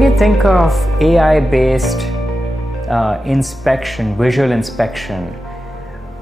when you think of AI based uh, inspection, visual inspection,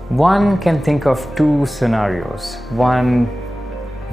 one can think of two scenarios. One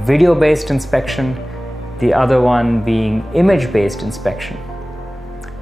video based inspection, the other one being image based inspection.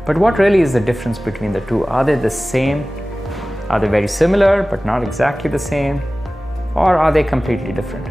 But what really is the difference between the two? Are they the same? Are they very similar but not exactly the same? Or are they completely different?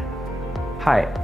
Hi,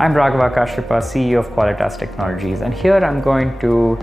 I'm Raghava Kashyapa, CEO of Qualitas Technologies, and here I'm going to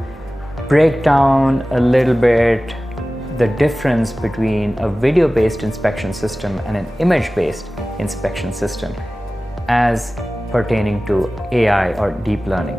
break down a little bit the difference between a video based inspection system and an image based inspection system as pertaining to AI or deep learning.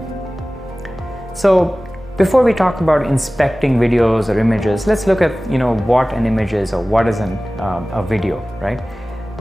So, before we talk about inspecting videos or images, let's look at you know what an image is or what is an, um, a video, right?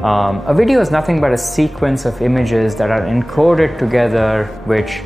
Um, a video is nothing but a sequence of images that are encoded together, which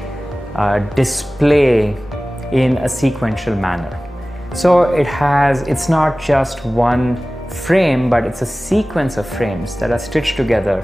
uh, display in a sequential manner. So it has, it's not just one frame, but it's a sequence of frames that are stitched together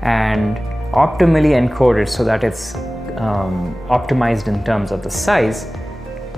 and optimally encoded so that it's um, optimized in terms of the size.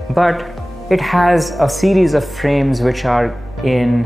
But it has a series of frames which are in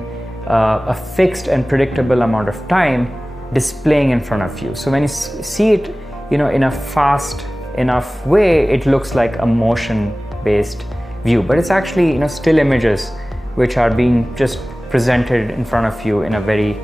uh, a fixed and predictable amount of time displaying in front of you. So when you see it, you know, in a fast enough way, it looks like a motion-based view, but it's actually, you know, still images which are being just presented in front of you in a very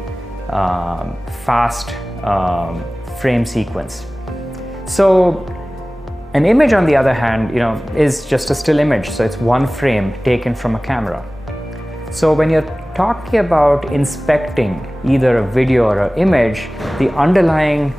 um, fast um, frame sequence. So an image, on the other hand, you know, is just a still image. So it's one frame taken from a camera. So when you're talking about inspecting either a video or an image, the underlying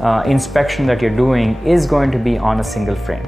uh, inspection that you're doing is going to be on a single frame.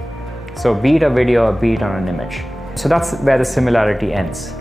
So be it a video or be it on an image. So that's where the similarity ends.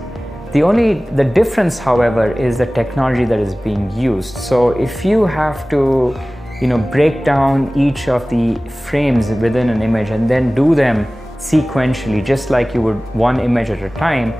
The only the difference, however, is the technology that is being used. So if you have to, you know, break down each of the frames within an image and then do them sequentially, just like you would one image at a time,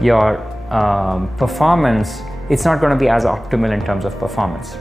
your um, performance, it's not going to be as optimal in terms of performance.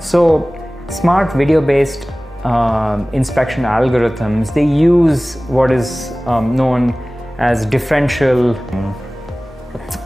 So, smart video based um, inspection algorithms they use what is um, known as differential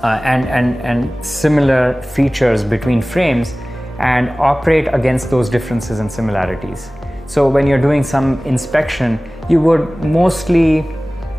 uh, and, and, and similar features between frames and operate against those differences and similarities. So when you're doing some inspection, you would mostly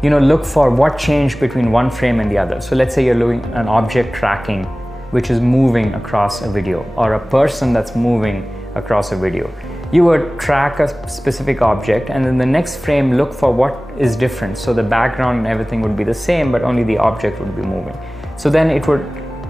you know look for what changed between one frame and the other. So let's say you're doing an object tracking which is moving across a video or a person that's moving across a video. You would track a specific object and then the next frame look for what is different. So the background and everything would be the same but only the object would be moving. So then it would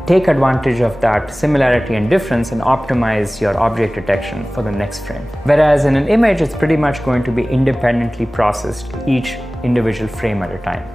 take advantage of that similarity and difference and optimize your object detection for the next frame. Whereas in an image, it's pretty much going to be independently processed. Each individual frame at a time.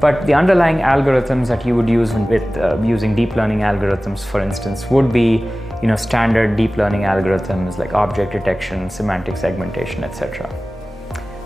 But the underlying algorithms that you would use with uh, using deep learning algorithms, for instance, would be you know standard deep learning algorithms like object detection, semantic segmentation, etc.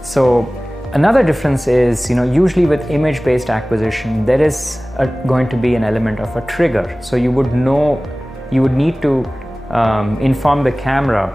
So Another difference is, you know, usually with image-based acquisition, there is a, going to be an element of a trigger. So you would know, you would need to um, inform the camera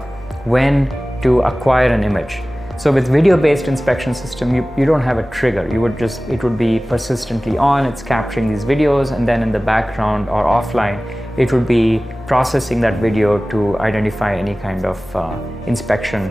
when to acquire an image. So with video-based inspection system, you, you don't have a trigger. You would just, it would be persistently on, it's capturing these videos, and then in the background or offline, it would be processing that video to identify any kind of uh, inspection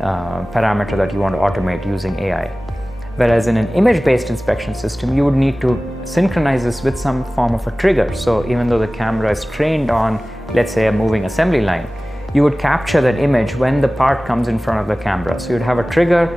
uh, parameter that you want to automate using AI. Whereas in an image-based inspection system, you would need to synchronize this with some form of a trigger. So even though the camera is trained on, let's say, a moving assembly line, you would capture that image when the part comes in front of the camera. So you'd have a trigger,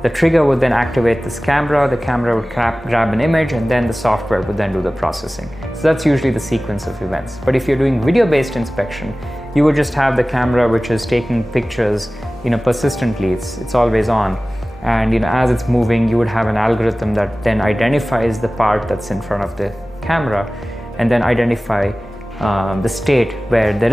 the trigger would then activate this camera, the camera would grab, an image, and then the software would then do the processing. So that's usually the sequence of events. But if you're doing video-based inspection, you would just have the camera which is taking pictures, you know, persistently, it's, it's always on and you know as it's moving you would have an algorithm that then identifies the part that's in front of the camera and then identify um, the state where there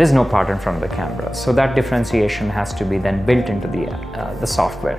is no front of the camera. So that differentiation has to be then built into the uh, the software.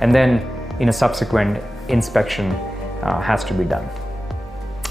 And then in a subsequent inspection uh, has to be done.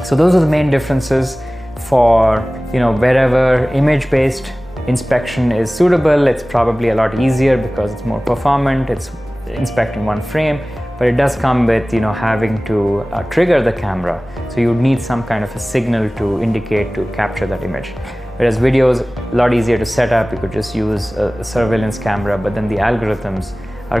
So those are the main differences for you know wherever image based inspection is suitable it's probably a lot easier because it's more performant it's inspecting one frame. But it does come with you know having to uh, trigger the camera. So you need some kind of a signal to indicate to capture that image. Whereas videos a lot easier to set up. You could just use a, a surveillance camera but then the algorithms are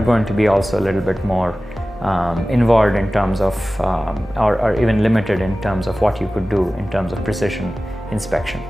going to be also a little bit more um, involved in terms of um, or, or even limited in terms of what you could do in terms of precision inspection.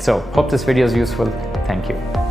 So hope this video is useful. Thank you